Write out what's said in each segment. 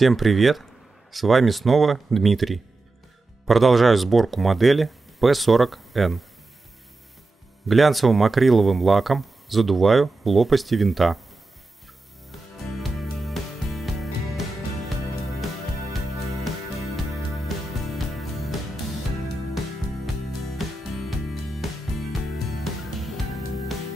Всем привет! С вами снова Дмитрий. Продолжаю сборку модели P40N. Глянцевым акриловым лаком задуваю лопасти винта.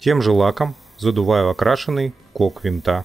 Тем же лаком задуваю окрашенный кок винта.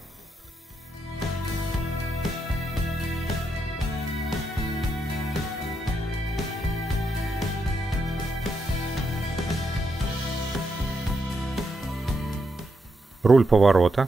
Руль поворота.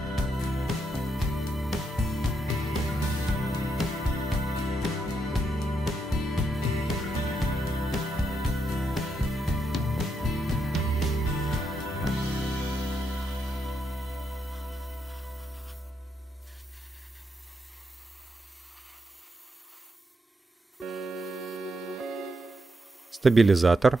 Стабилизатор,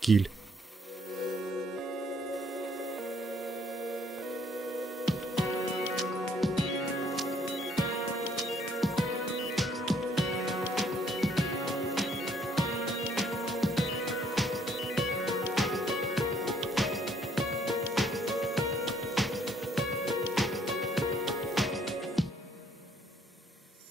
киль.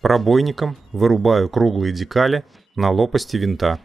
Пробойником вырубаю круглые декали на лопасти винта.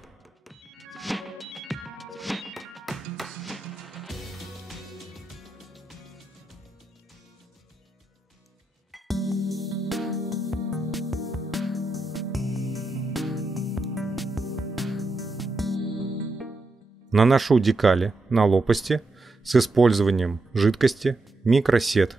Наношу декали на лопасти с использованием жидкости микросет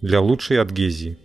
для лучшей адгезии.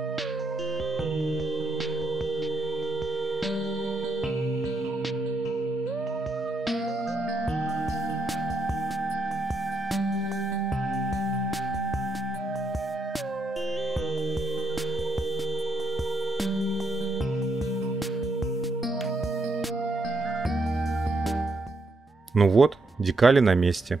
Ну вот, декали на месте.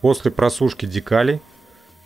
После просушки декалей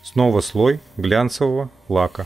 снова слой глянцевого лака.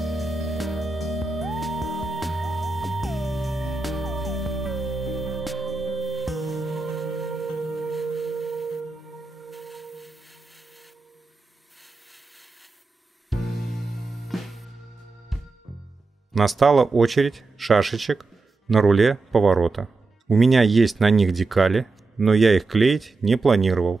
Настала очередь шашечек на руле поворота. У меня есть на них декали, но я их клеить не планировал.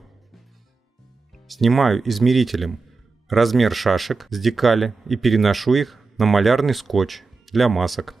Снимаю измерителем размер шашек с декали и переношу их на малярный скотч для масок.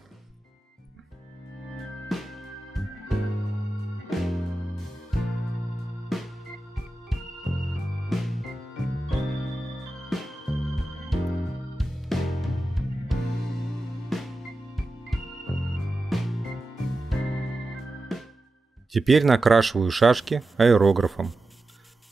Теперь накрашиваю шашки аэрографом.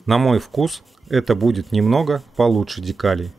На мой вкус это будет немного получше декалей.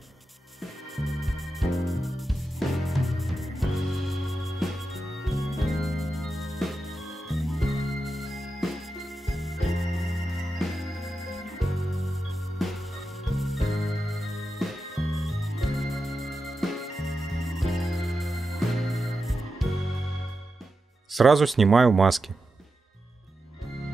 Сразу снимаю маски.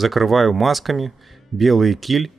Закрываю масками белый киль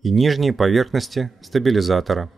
и нижние поверхности стабилизатора.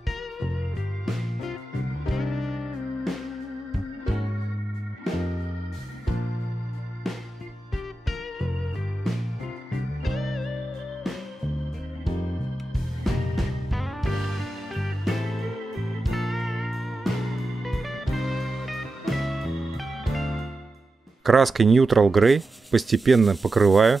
Краской Neutral Gray постепенно покрываю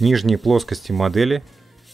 нижние плоскости модели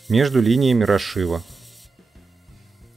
между линиями расшива.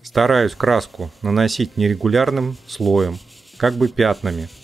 Стараюсь краску наносить нерегулярным слоем, как бы пятнами –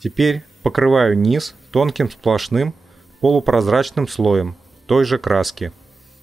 Теперь покрываю низ тонким сплошным полупрозрачным слоем той же краски,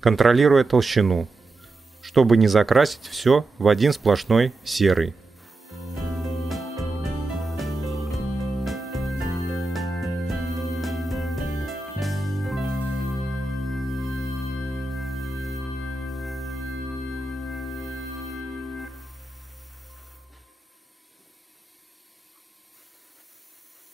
контролируя толщину, чтобы не закрасить все в один сплошной серый.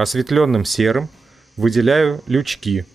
Осветленным серым выделяю лючки,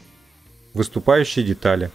выступающие детали.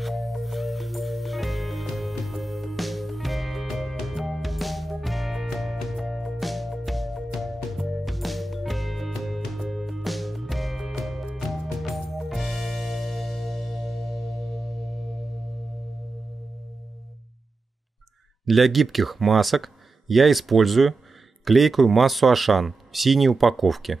Для гибких масок я использую клейкую массу Ашан в синей упаковке.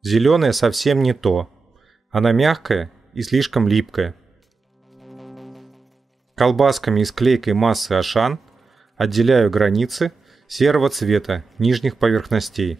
Зеленая совсем не то. Она мягкая и слишком липкая. Колбасками из клейкой массы Ашан отделяю границы серого цвета нижних поверхностей.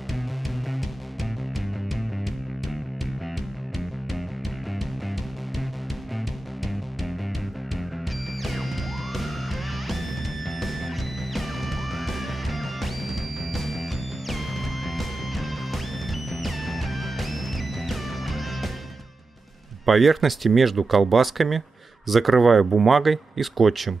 Поверхности между колбасками закрываю бумагой и скотчем.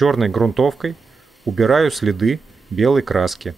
Черной грунтовкой убираю следы белой краски.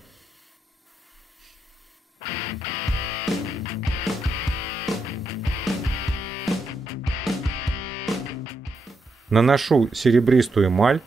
Наношу серебристую эмаль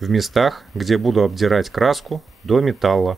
в местах, где буду обдирать краску до металла.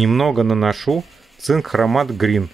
Немного наношу цинк хромат грин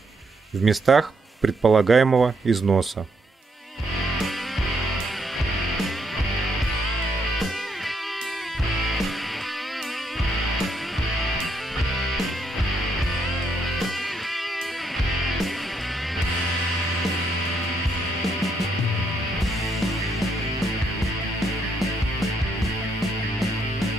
в местах предполагаемого износа.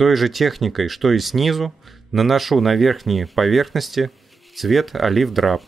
Той же техникой, что и снизу, наношу на верхние поверхности цвет олив драп,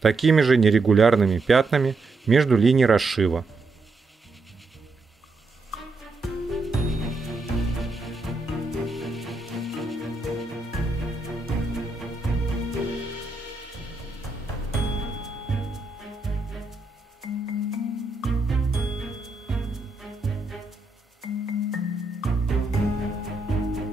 такими же нерегулярными пятнами между линий расшива.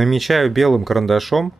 Намечаю белым карандашом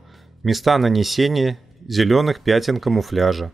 места нанесения зеленых пятен камуфляжа.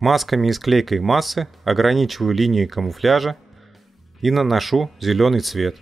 Масками и склейкой массы ограничиваю линии камуфляжа и наношу зеленый цвет.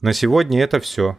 На сегодня это все.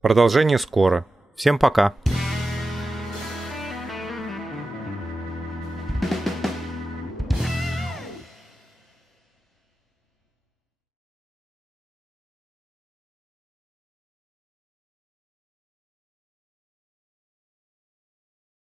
Продолжение скоро. Всем пока.